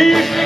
Peace.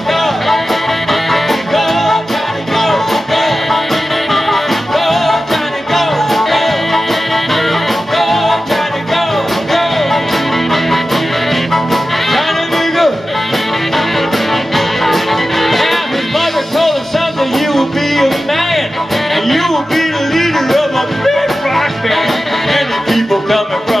coming from.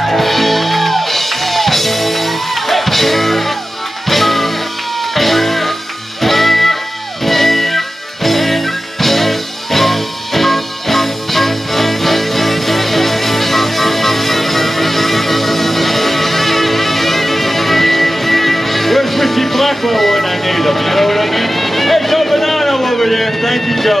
See Blackwell when I need them. you know what I mean? Hey, Joe Bonanno over there. Thank you, Joe.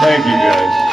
Thank you, guys.